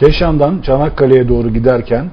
Keşan'dan Çanakkale'ye doğru giderken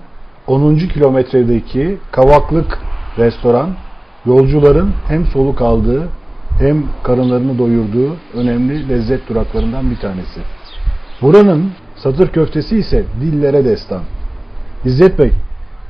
10. kilometredeki Kavaklık restoran yolcuların hem soluk aldığı hem karınlarını doyurduğu önemli lezzet duraklarından bir tanesi. Buranın satır köftesi ise dillere destan. İzzet Bey,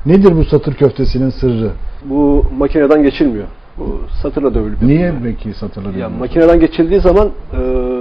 nedir bu satır köftesinin sırrı? Bu makineden geçilmiyor. Bu satırla dövülüp Niye peki satırla Ya dövülüyor? makineden geçildiği zaman e,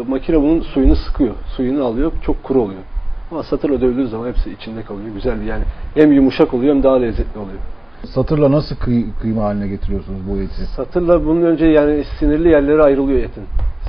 makine bunun suyunu sıkıyor. Suyunu alıyor. Çok kuru oluyor. Ama satırla dövüldüğü zaman hepsi içinde kalıyor. Güzel bir yani. Hem yumuşak oluyor hem daha lezzetli oluyor. Satırla nasıl kıy- kıyma haline getiriyorsunuz bu eti? Satırla bunun önce yani sinirli yerleri ayrılıyor etin.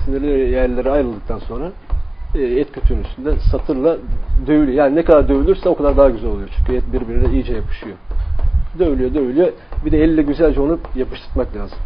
Sinirli yerleri ayrıldıktan sonra e, et kötüğün üstünde satırla dövülüyor. Yani ne kadar dövülürse o kadar daha güzel oluyor. Çünkü et birbirine iyice yapışıyor. Dövülüyor, dövülüyor. Bir de elle güzelce onu yapıştırmak lazım.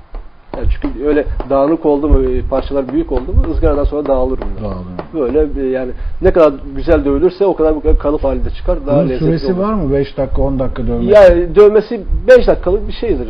Yani çünkü öyle dağınık oldu mu, e, parçalar büyük oldu mu ızgaradan sonra dağılır bunlar. Dağılıyor. Böyle e, yani ne kadar güzel dövülürse o kadar kalıp halinde çıkar. Daha Bunun süresi olur. var mı? 5 dakika 10 dakika dövmek. Yani dövmesi 5 dakikalık bir şeydir.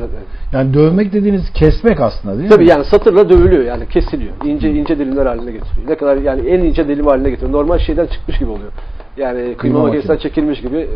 Yani dövmek dediğiniz kesmek aslında değil Tabii mi? yani satırla dövülüyor yani kesiliyor. İnce ince dilimler haline getiriyor. Ne kadar yani en ince dilim haline getiriyor. Normal şeyden çıkmış gibi oluyor. Yani kıyma makinesinden makine. çekilmiş gibi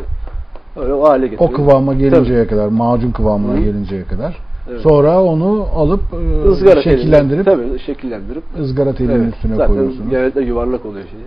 öyle o hale O getiriyor. kıvama gelinceye kadar, macun kıvamına Hı. gelinceye kadar. Evet. Sonra onu alıp e, Izgara şekillendirip telini, tabii şekillendirip ızgara telinin evet, üstüne zaten koyuyorsunuz. genellikle yuvarlak oluyor şey.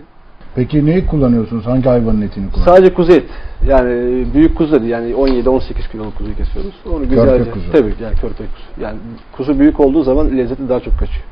Peki neyi kullanıyorsunuz? Hangi hayvanın etini kullanıyorsunuz? Sadece kuzu et. Yani büyük kuzu değil. Yani 17-18 kiloluk kuzuyu kesiyoruz. Onu güzelce kuzu. tabii yani körpe kuzu. Yani kuzu büyük olduğu zaman lezzeti daha çok kaçıyor.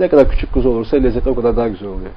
Ne kadar küçük kuzu olursa lezzeti o kadar daha güzel oluyor.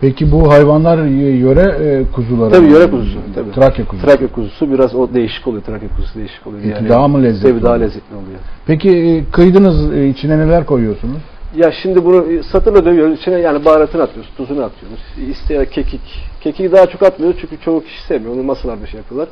Peki bu hayvanlar yöre e, kuzuları Tabii mı? yöre kuzusu. Tabii. Trakya kuzusu. Trakya kuzusu biraz o değişik oluyor. Trakya kuzusu değişik oluyor. Peki daha mı lezzetli Tabii daha oluyor? lezzetli oluyor. Peki e, kıydınız e, içine neler koyuyorsunuz? Ya şimdi bunu satırla dövüyoruz. İçine yani baharatını atıyoruz, tuzunu atıyoruz. İsteğe kekik. Kekiği daha çok atmıyoruz çünkü çoğu kişi sevmiyor. Onu masalarda şey yapıyorlar.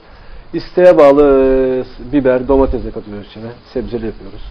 İsteğe bağlı e, biber, domates de katıyoruz içine. Sebzeli yapıyoruz.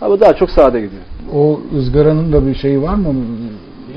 Ama daha çok sade gidiyor. O ızgaranın da bir şeyi var mı?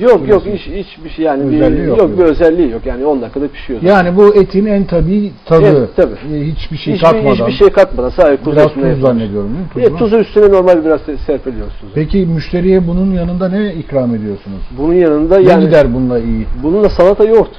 Yok yok hiç hiçbir şey yani bir, Özelliği yok yok, mu? bir özelliği yok. Yani 10 dakikada pişiyor. zaten. Yani bu etin en tabii tadı. Evet, tabii. E, Hiçbir şey hiçbir, katmadan. hiçbir şey katmadan sadece tuz biraz üstüne tuz zannediyorum değil mi? Tuz Evet, var. tuzu üstüne normal biraz serpiliyoruz tuzu. Peki müşteriye bunun yanında ne ikram ediyorsunuz? Bunun yanında Ne yani gider bununla iyi? bununla salata yoğurt.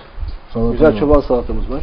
Salata Güzel mı? çoban salatamız var.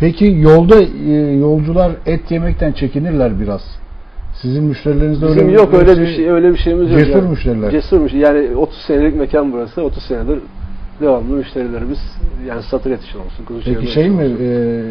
Peki yolda e, yolcular et yemekten çekinirler biraz. Sizin müşterilerinizde öyle Bizim mi? yok öyle bir şey öyle bir şeyimiz yok. Cesur yani. müşteriler. Cesur müşteri. Yani 30 senelik mekan burası. 30 senedir devamlı müşterilerimiz yani satır et için olsun. Kuzu Peki şey mi? olsun. e,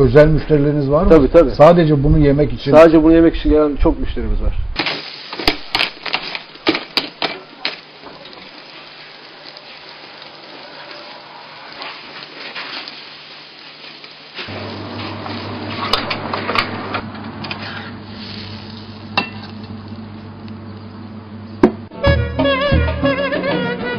özel müşterileriniz var mı? Tabii, tabii. Sadece bunu yemek için. Sadece bunu yemek için gelen çok müşterimiz var.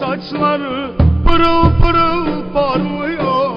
Saçları pırıl pırıl parlıyor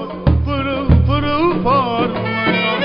Pırıl pırıl parlıyor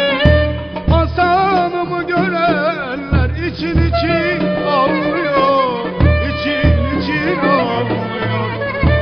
Hasan'ımı görenler için için ağlıyor için için ağlıyor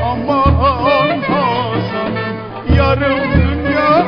Aman Hasan'ım yarım dünya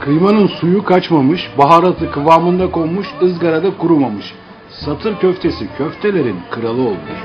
Kıymanın suyu kaçmamış, baharatı kıvamında konmuş, ızgarada kurumamış. Satır köftesi köftelerin kralı olmuş.